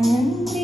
Amen.